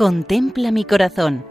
Contempla mi corazón.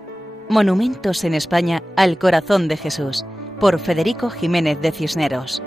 Monumentos en España al corazón de Jesús, por Federico Jiménez de Cisneros.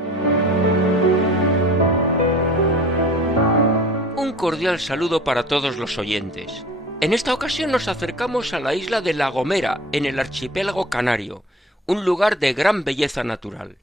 Un cordial saludo para todos los oyentes. En esta ocasión nos acercamos a la isla de La Gomera, en el archipiélago canario, un lugar de gran belleza natural.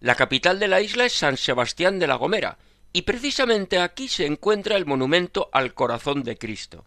La capital de la isla es San Sebastián de la Gomera, y precisamente aquí se encuentra el monumento al corazón de Cristo.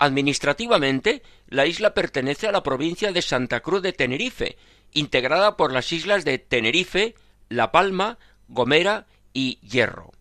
Administrativamente, la isla pertenece a la provincia de Santa Cruz de Tenerife, integrada por las islas de Tenerife, La Palma, Gomera y Hierro.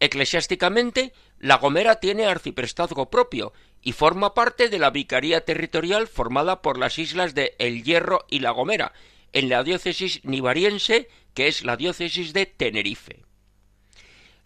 Eclesiásticamente, La Gomera tiene arciprestazgo propio y forma parte de la vicaría territorial formada por las islas de El Hierro y La Gomera, en la diócesis nivariense, que es la diócesis de Tenerife.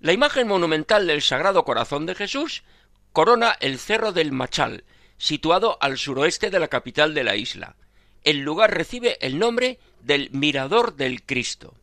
La imagen monumental del Sagrado Corazón de Jesús corona el Cerro del Machal, situado al suroeste de la capital de la isla. El lugar recibe el nombre del Mirador del Cristo.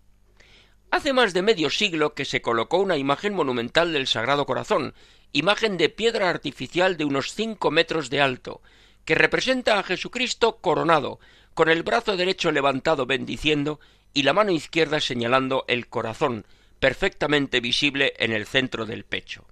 Hace más de medio siglo que se colocó una imagen monumental del Sagrado Corazón, imagen de piedra artificial de unos cinco metros de alto, que representa a Jesucristo coronado, con el brazo derecho levantado bendiciendo y la mano izquierda señalando el corazón, perfectamente visible en el centro del pecho.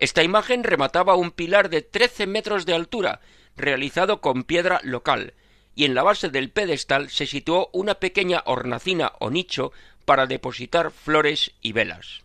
Esta imagen remataba un pilar de trece metros de altura, realizado con piedra local, y en la base del pedestal se situó una pequeña hornacina o nicho para depositar flores y velas.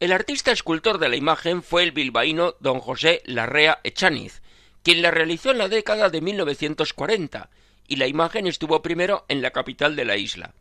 El artista escultor de la imagen fue el bilbaíno don José Larrea Echaniz, quien la realizó en la década de 1940, y la imagen estuvo primero en la capital de la isla.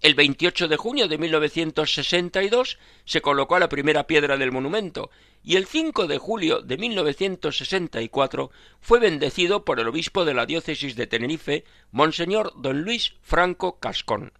El 28 de junio de 1962 se colocó la primera piedra del monumento y el 5 de julio de 1964 fue bendecido por el obispo de la diócesis de Tenerife, Monseñor don Luis Franco Cascón.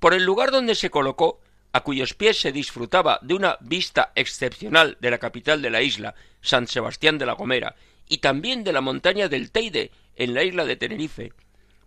Por el lugar donde se colocó, a cuyos pies se disfrutaba de una vista excepcional de la capital de la isla, San Sebastián de la Gomera, y también de la montaña del Teide, en la isla de Tenerife,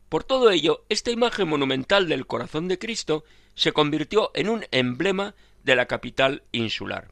por todo ello, esta imagen monumental del corazón de Cristo se convirtió en un emblema de la capital insular.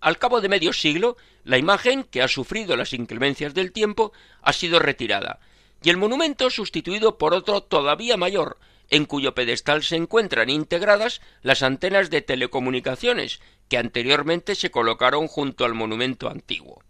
Al cabo de medio siglo, la imagen, que ha sufrido las inclemencias del tiempo, ha sido retirada, y el monumento sustituido por otro todavía mayor, en cuyo pedestal se encuentran integradas las antenas de telecomunicaciones que anteriormente se colocaron junto al monumento antiguo.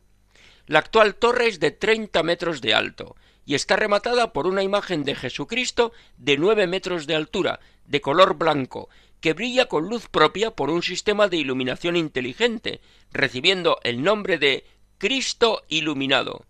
La actual torre es de treinta metros de alto, y está rematada por una imagen de Jesucristo de nueve metros de altura, de color blanco, que brilla con luz propia por un sistema de iluminación inteligente, recibiendo el nombre de Cristo iluminado.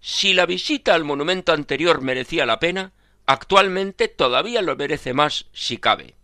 Si la visita al monumento anterior merecía la pena, actualmente todavía lo merece más si cabe.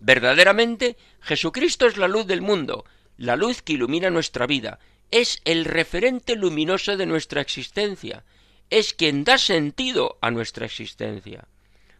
Verdaderamente, Jesucristo es la luz del mundo, la luz que ilumina nuestra vida, es el referente luminoso de nuestra existencia, es quien da sentido a nuestra existencia,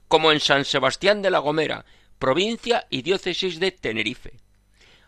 como en San Sebastián de la Gomera, provincia y diócesis de Tenerife.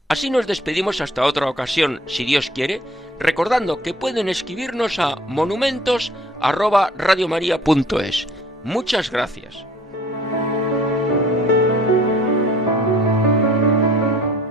Así nos despedimos hasta otra ocasión, si Dios quiere, recordando que pueden escribirnos a monumentos@radiomaria.es. Muchas gracias.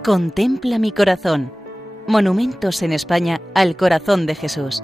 Contempla mi corazón. Monumentos en España al corazón de Jesús